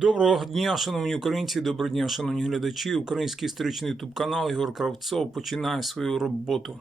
Доброго дня, шановні українці, доброго дня, шановні глядачі. Український історичний ютуб канал Ігор Кравцов починає свою роботу.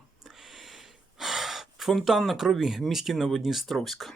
Фонтан на крові в місті Новодністровськ.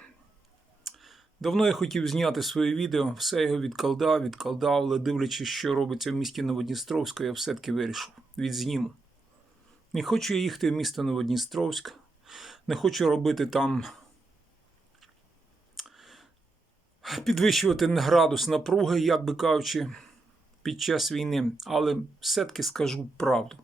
Давно я хотів зняти своє відео, все його відкладав, відкладав, але дивлячись, що робиться в місті Новодністровську, я все-таки вирішив відзніму. Не хочу я їхати в місто Новодністровськ, не хочу робити там підвищувати градус напруги, як би кажучи, під час війни, але все-таки скажу правду.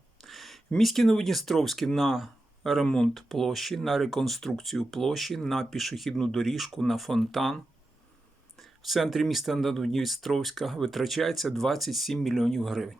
В місті Новодністровське на ремонт площі, на реконструкцію площі, на пішохідну доріжку, на фонтан. В центрі міста Новодністровська витрачається 27 мільйонів гривень.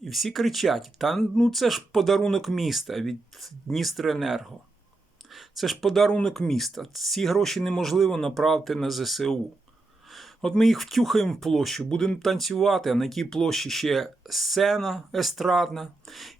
І всі кричать: та ну це ж подарунок міста від Дністроенерго. Це ж подарунок міста. Ці гроші неможливо направити на ЗСУ. От ми їх втюхаємо в площу, будемо танцювати, а на тій площі ще сцена естрадна.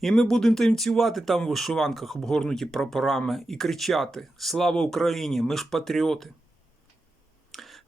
І ми будемо танцювати там в вишиванках, обгорнуті прапорами, і кричати: Слава Україні! Ми ж патріоти.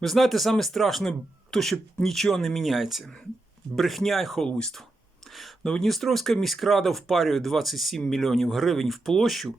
Ви знаєте, саме страшне, то, що нічого не міняється. Брехня і холуйство. Новодністровська міськрада впарює 27 мільйонів гривень в площу.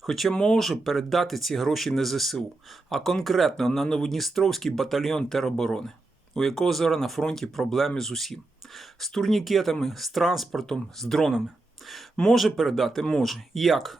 Хоча може передати ці гроші не ЗСУ, а конкретно на Новодністровський батальйон тероборони, у якого зараз на фронті проблеми з усім: з турнікетами, з транспортом, з дронами. Може передати? Може. Як?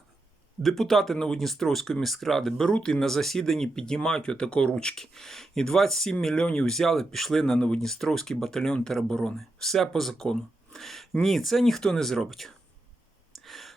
Депутати Новодністровської міськради беруть і на засіданні піднімають отако ручки. І 27 мільйонів взяли, пішли на Новодністровський батальйон тероборони. Все по закону. Ні, це ніхто не зробить.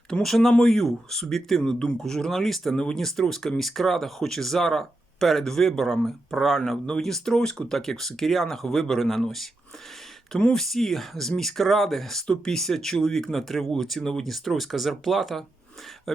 Тому що, на мою суб'єктивну думку журналіста, Новодністровська міськрада хоче зараз перед виборами правильно в Новодністровську, так як в Сокирянах, вибори на носі. Тому всі з міськради 150 чоловік на три вулиці Новодністровська зарплата.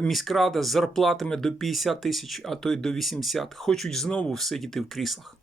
Міськрада з зарплатами до 50 тисяч, а то й до 80, хочуть знову всидіти в кріслах.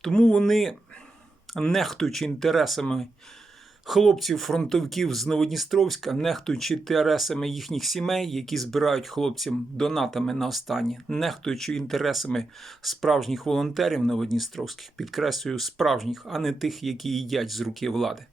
Тому вони, нехтуючи інтересами хлопців-фронтовиків з Новодністровська, нехтуючи інтересами їхніх сімей, які збирають хлопцям донатами на останнє, нехтуючи інтересами справжніх волонтерів новодністровських, підкреслюю, справжніх, а не тих, які їдять з руки влади.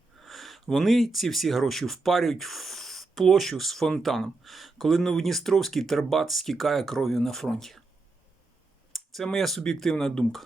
Вони ці всі гроші впарюють в площу з фонтаном, коли Новодністровський тербат стікає кров'ю на фронті. Це моя суб'єктивна думка.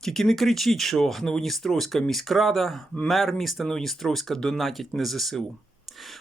Тільки не кричіть, що Новодністровська міськрада, мер міста Новодністровська донатять не ЗСУ.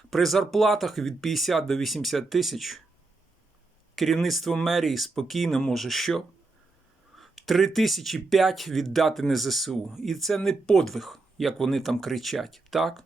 При зарплатах від 50 до 80 тисяч керівництво мерії спокійно може що? 3 тисячі 5 віддати не ЗСУ. І це не подвиг, як вони там кричать. Так?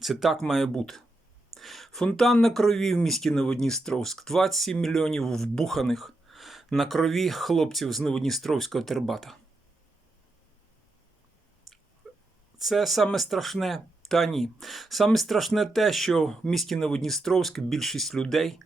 Це так має бути. Фонтан на крові в місті Новодністровськ. 27 мільйонів вбуханих на крові хлопців з Новодністровського тербата. Це саме страшне, та ні. Саме страшне те, що в місті Новодністровськ більшість людей,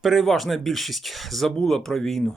переважна більшість забула про війну.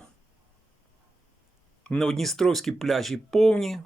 Новодністровські пляжі повні,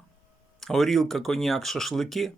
горілка, коньяк, шашлики.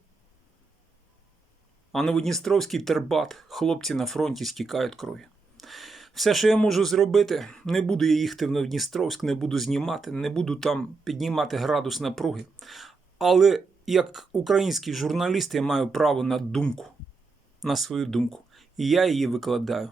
А Новодністровський тербат, хлопці на фронті стікають кров'ю. Все, що я можу зробити, не буду я їхати в Новодністровськ, не буду знімати, не буду там піднімати градус напруги. Але як український журналіст, я маю право на думку, на свою думку. І я її викладаю.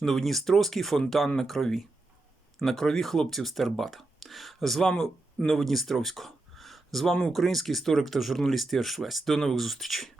Новодністровський фонтан на крові. На крові хлопців Стербата. З вами Новодністровського. З вами український історик та журналіст Ігор Швець. До нових зустрічей.